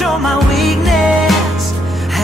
you're my weakness.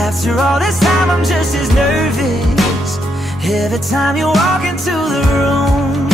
After all this time, I'm just as nervous. Every time you walk into the room,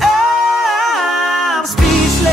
I'm speechless.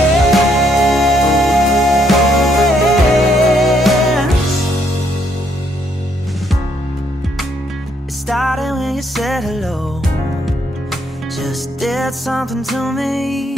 It started when you said hello. Just did something to me.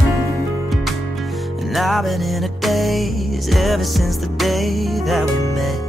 And I've been in a ever since the day that we met.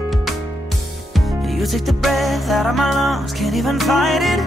You take the breath out of my lungs, can't even fight it.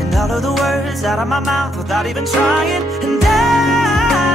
And all of the words out of my mouth without even trying. And I'm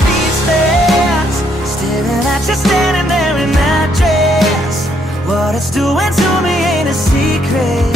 speechless, staring at you standing there in that dress. What it's doing to me ain't a secret.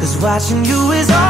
Cause watching you is all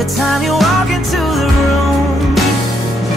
Every time you walk into the room,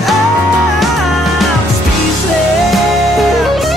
ah, I'm speechless.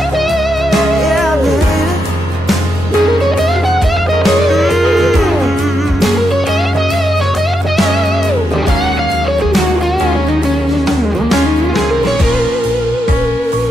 Yeah, baby.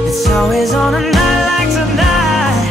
It's always on a night like tonight.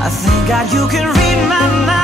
I thank God you can read my mind.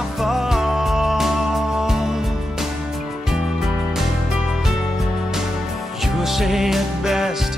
say it best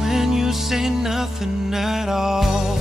when you say nothing at all.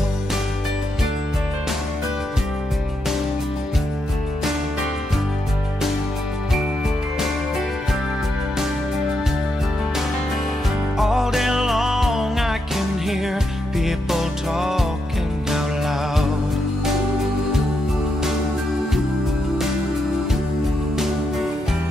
All day long, I can hear people talking out loud.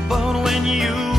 But when you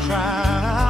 drown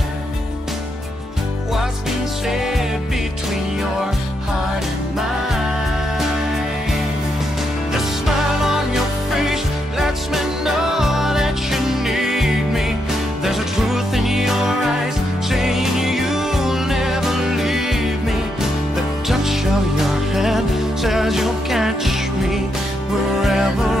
catch me wherever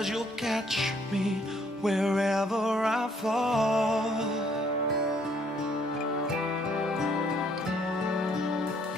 says you'll catch me wherever I fall.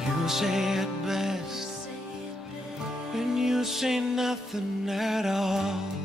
You say it best when you say nothing at all.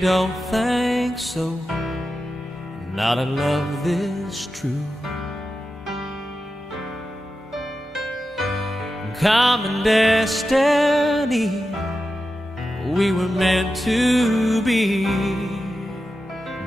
don't think so. Not a love this true. Common destiny, we were meant to be,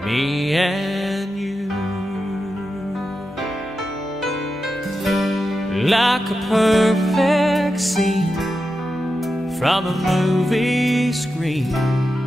me and you. Like a perfect scene from a movie screen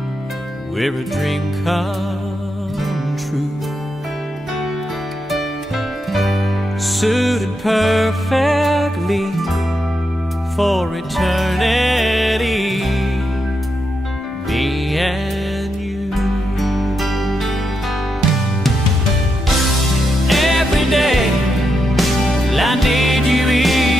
where a dream come true. Suited perfectly for eternity.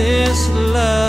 this love.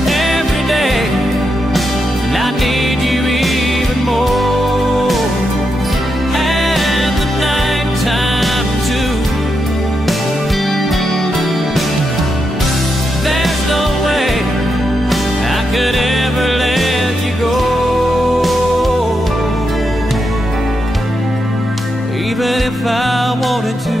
even if I wanted to.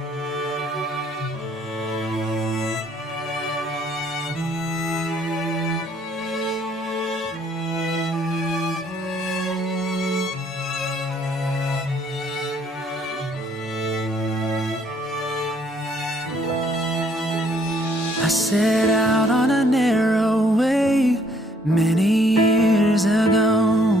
I set out on a narrow way many years ago,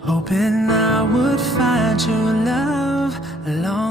hoping I would find your love along.